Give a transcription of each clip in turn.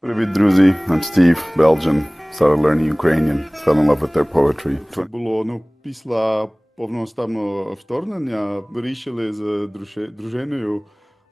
Привіт, друзі. I'm Steve, Belgian. Started learning Ukrainian. Fell in love with their poetry. Це було ну після повномасштабного вторгнення. Вирішили з дружи- дружиною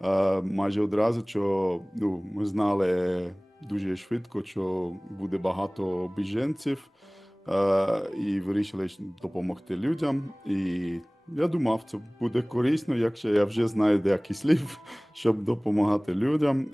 е, майже одразу, що ну ми знали дуже швидко, що буде багато біженців, е, і вирішили допомогти людям. І я думав, це буде корисно, якщо я вже знаю деякі слів, щоб допомагати людям.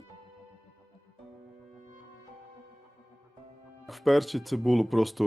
Вперше це було просто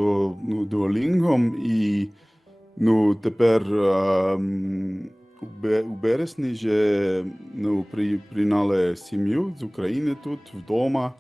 ну, дуолінгом, і ну, тепер ем, у, бе- у березні вже ну, при, прийняли сім'ю з України тут вдома.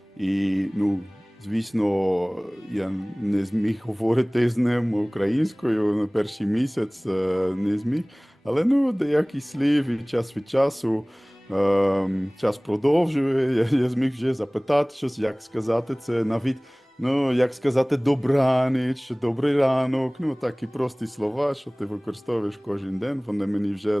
І ну, звісно, я не зміг говорити з ним українською на перший місяць, е, не зміг. Але ну, деякі слів і час від часу. Ем, час продовжує. Я, я зміг вже запитати щось, як сказати це навіть. Ну, як сказати, добраніч, добрий ранок, ну такі прості слова, що ти використовуєш кожен день, вони мені вже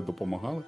допомагали.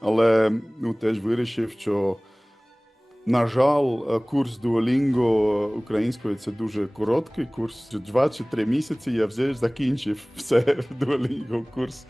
Але ну, теж вирішив, що, на жаль, курс Duolingo української це дуже короткий курс. Два чи три місяці я вже закінчив все Duolingo курс.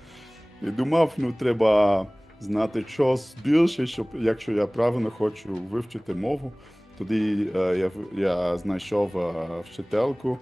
І думав, ну треба знати щось більше, щоб якщо я правильно хочу вивчити мову. Тоді е, я, я знайшов е, вчительку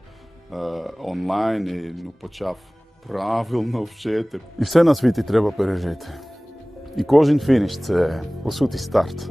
е, онлайн і ну, почав правильно вчити. І все на світі треба пережити. І кожен фініш це по суті старт.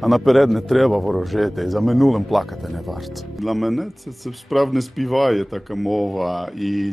А наперед не треба ворожити, за минулим плакати не варто. Для мене це, це справді співає така мова. І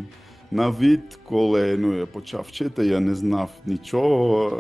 навіть коли ну, я почав вчити, я не знав нічого,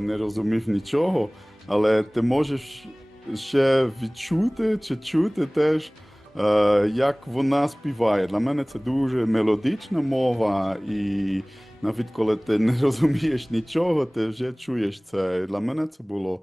не розумів нічого, але ти можеш ще відчути чи чути теж, е, як вона співає. Для мене це дуже мелодична мова, і навіть коли ти не розумієш нічого, ти вже чуєш це. І для мене це було,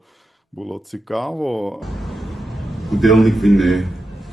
було цікаво. Будильник війни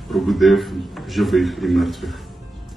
пробудив живих і мертвих,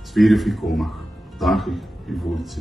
звірів і комах, птахи і вулиці.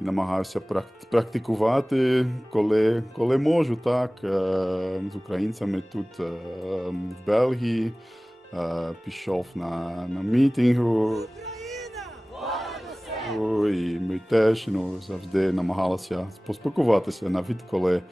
Намагаюся практикувати, коли, коли можу, так, е, з українцями тут е, в Бельгії. Е, Пішов на, на мітингу. І ми теж ну, завжди намагалися поспілкуватися, навіть коли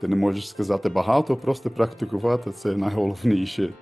ти не можеш сказати багато, просто практикувати це найголовніше.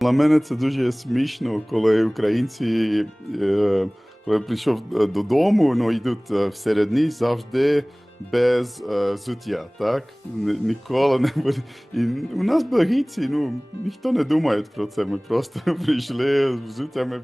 Для мене це дуже смішно, коли українці, е, коли прийшов е, додому, ну йдуть е, всередині завжди без е, зуття, так? Ні- Ніколи не буде. І у нас бельгійці, ну ніхто не думає про це. Ми просто прийшли з взуттями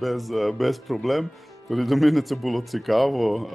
без, без проблем. Тоді для мене це було цікаво.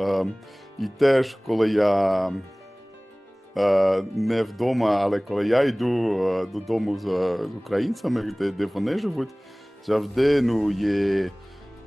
І теж, коли я не вдома, але коли я йду додому з українцями, де, де вони живуть, завжди ну, є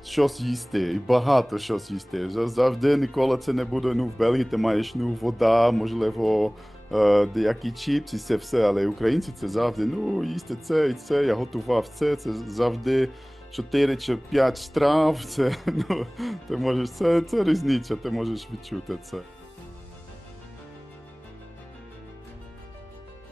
щось їсти, і багато щось їсти. Завжди ніколи це не буде. Ну, в Бельгії ти маєш ну, вода, можливо, е, деякі чіпси, це все. Але українці це завжди, ну, їсти це і це, я готував це, це завжди. 4 чи 5 страв, це ну, ти можеш це, це різниця, ти можеш відчути це.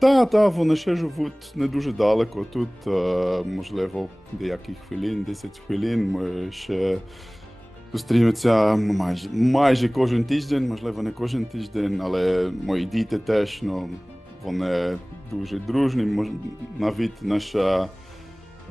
Та, та, вони ще живуть не дуже далеко. Тут, е, можливо, деякі хвилин, 10 хвилин. Ми ще зустрінуться майже, майже кожен тиждень, можливо, не кожен тиждень, але мої діти теж, ну, вони дуже дружні. Навіть наша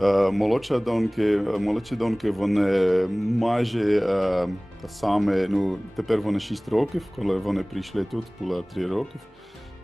е, молодша доньки, молодші доньки, вони майже е, та саме, ну, тепер вони 6 років, коли вони прийшли тут, було 3 роки.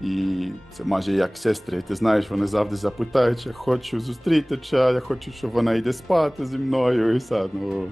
І це майже як сестри. Ти знаєш, вони завжди запитають, я хочу зустрітися, я хочу, щоб вона йде спати зі мною і все. Ну,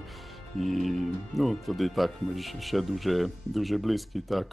і ну, тоді так, ми ще- ще дуже, дуже близькі, так.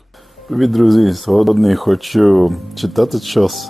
Привіт, друзі! Сьогодні хочу читати щось.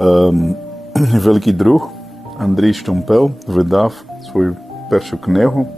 Ем, великий друг Андрій Штумпел видав свою першу книгу.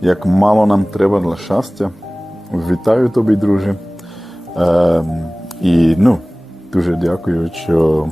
Як мало нам треба для щастя. Вітаю тобі, друже. Ем, і ну, дуже дякую, що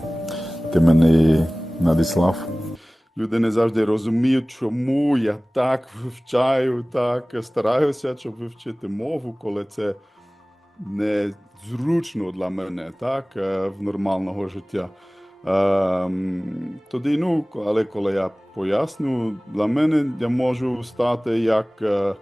ти мене надіслав. Люди не завжди розуміють, чому я так вивчаю, так стараюся, щоб вивчити мову, коли це незручно для мене, так, е, в нормального життя. Ем, тоді, ну, але коли я поясню, для мене я можу стати як, е,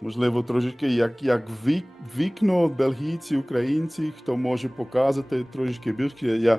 можливо, трошечки як, як вік, вікно бельгійці, українці, хто може показати трошечки більше. Я,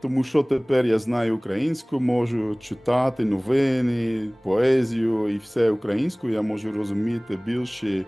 тому що тепер я знаю українську, можу читати новини, поезію і все українською, я можу розуміти більше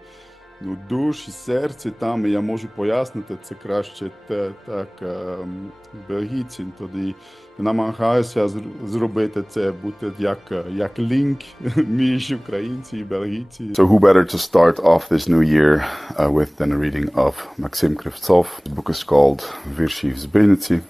ну, душ і серце там, і я можу пояснити це краще те, так ем, бельгійці. Тоді намагаюся зр- зробити це, бути як, е, як лінк між українці і бельгійці. So, who better to start off this new year uh, with than a reading of Maxim Krivtsov? The book is called Virshi z Brinici.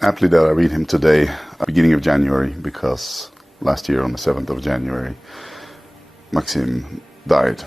Aptly that I read him today, uh, beginning of January, because last year on the 7th of January, Maxim died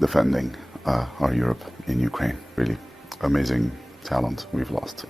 defending uh, our Europe in Ukraine. Really amazing talent we've lost.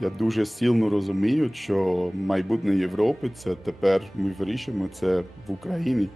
Я дуже сильно розумію, що майбутнє Європи це тепер ми вирішуємо це в Україні.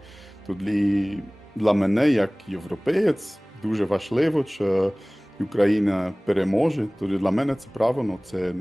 Тоді для мене, як європеєць, дуже важливо, що Україна переможе. Тоді для мене це правильно. Це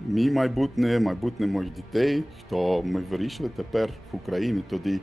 мій майбутнє, майбутнє моїх дітей, хто ми вирішили тепер в Україні. Тоді,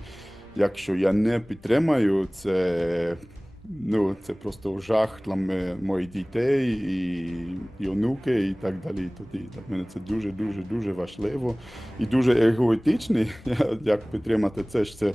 якщо я не підтримаю, це Ну, це просто жах для моїх дітей і, і онуки, і так далі. Тоді для мене це дуже, дуже, дуже важливо і дуже егоїтичний, як підтримати це. ж це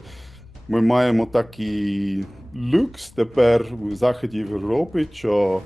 ми маємо такий люкс тепер у Заході Європи, що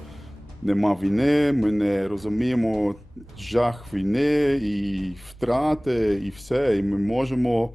нема війни, ми не розуміємо жах війни і втрати, і все. І ми можемо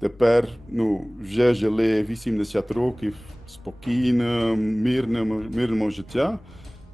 тепер ну, вже жили 80 років спокійно, мирним, мирним життя.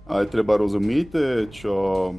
Але треба розуміти, що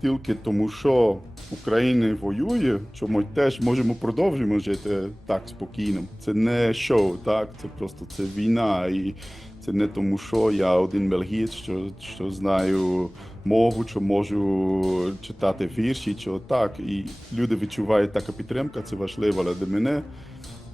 тільки тому, що Україна воює, що ми теж можемо продовжувати жити так спокійно. Це не шоу, так? Це просто це війна. І це не тому, що я один бельгієць, що, що знаю мову, що можу читати вірші, що так. І люди відчувають така підтримка, це важливо, для мене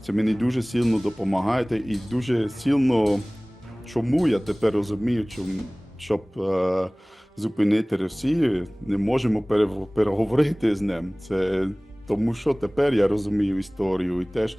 це мені дуже сильно допомагає і дуже сильно, чому я тепер розумію, щоб е, зупинити Росію, не можемо переговорити з ним. Це тому, що тепер я розумію історію і теж.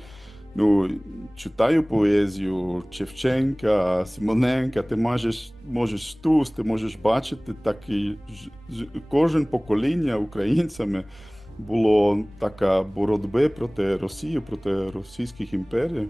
Ну, читаю поезію Шевченка, Симоненка, ти можеш, можеш тут, ти можеш бачити такі, ж- ж- кожен покоління українцями було така боротьба проти Росії, проти російських імперій.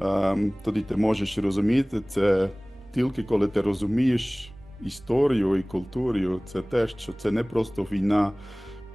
Ем, Тоді ти можеш розуміти це тільки коли ти розумієш історію і культуру. Це те, що це не просто війна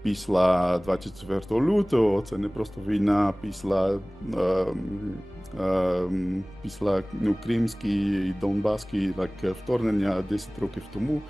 після 24 лютого, це не просто війна після, ем, ем, після ну, Кримської і Донбаської like, вторгнення 10 років тому.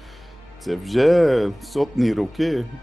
Це вже сотні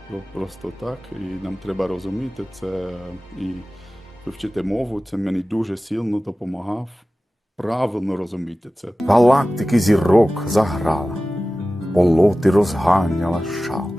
про- просто так. І нам треба розуміти це і вивчити мову. Це мені дуже сильно допомагав правильно розуміти це. Галактики зірок заграла, полоти розганяла шал,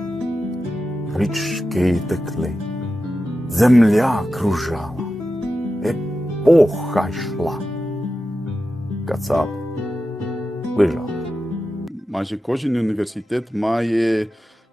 річки текли, земля кружала, епоха йшла. Кацап лежав. Майже кожен університет має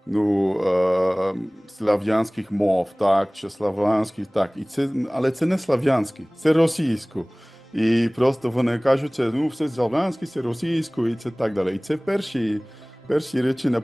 ну, е, слав'янських мов, так, чи славянських, так. І це, але це не слав'янський, це російську. І просто вони кажуть, це, ну, все слав'янське, це російську, і це так далі. І це перші, перші речі, на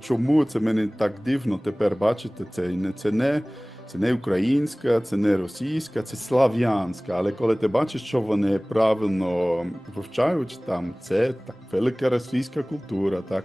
чому це мені так дивно тепер бачити це. Це не, це не українська, це не російська, це слав'янська. Але коли ти бачиш, що вони правильно вивчають там, це так велика російська культура, так.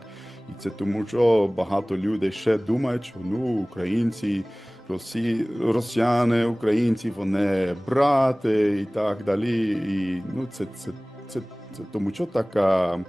І це тому, що багато людей ще думають, що ну, українці, росі... росіяни, українці, вони брати і так далі. І ну, це, це, це, це тому, що така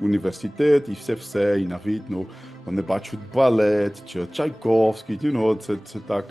університет і все і навіть ну, вони бачать балет, чи Чайковський, you know, це, це так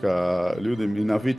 люди, і навіть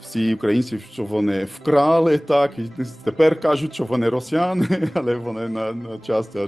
всі українці, що вони вкрали, так, і тепер кажуть, що вони росіяни, але вони на, на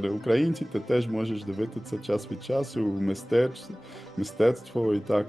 не українці, ти теж можеш дивитися час від часу, мистецтво, мистецтво і так.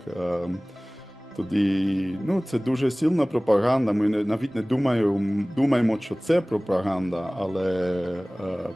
Тоді ну, це дуже сильна пропаганда. Ми навіть не думаю, думаємо, що це пропаганда, але е,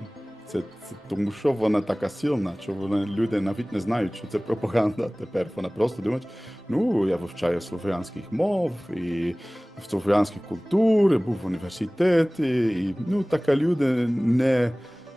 це, це тому, що вона така сильна, що вони люди навіть не знають, що це пропаганда тепер. Вона просто думають, ну я вивчаю слов'янських мов і слов'янських культур, був в університеті, і ну така люди не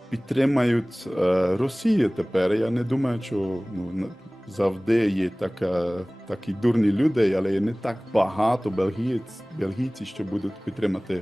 підтримають е, Росію тепер. Я не думаю, що ну, завжди є така, такі дурні люди, але є не так багато бельгійців, що будуть підтримати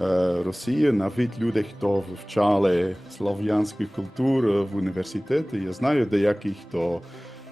е, Росію. Навіть люди, хто вивчали слов'янську культуру в університеті, я знаю деяких, хто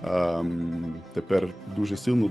ем, тепер дуже сильно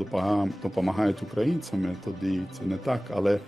допомагають українцям, тоді це не так, але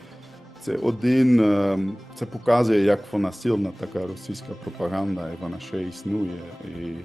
це один, ем, це показує, як вона сильна, така російська пропаганда, і вона ще існує. І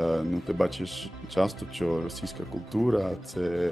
е, ну, ти бачиш часто, що російська культура це,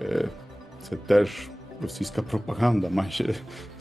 це теж російська пропаганда майже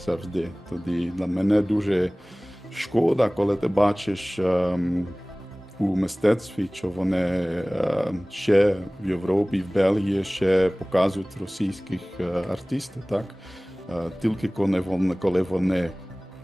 завжди. Тоді для мене дуже шкода, коли ти бачиш. у мистецтві, що вони ще в Європі, в Бельгії ще показують російських артистів, так? Тільки коли вони, коли вони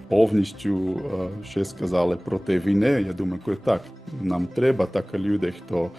повністю ще сказали проти війни, я думаю, що так, нам треба так люди, хто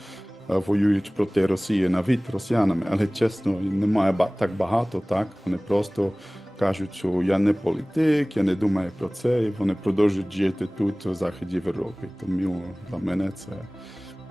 воюють проти Росії, навіть росіянами, але чесно, немає так багато, так? Вони просто кажуть, що я не політик, я не думаю про це, і вони продовжують жити тут, в Заході в Європі. Тому для мене це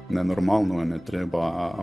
ненормально, не треба,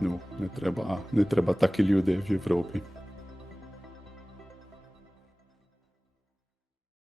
ну, не треба, не треба такі люди в Європі.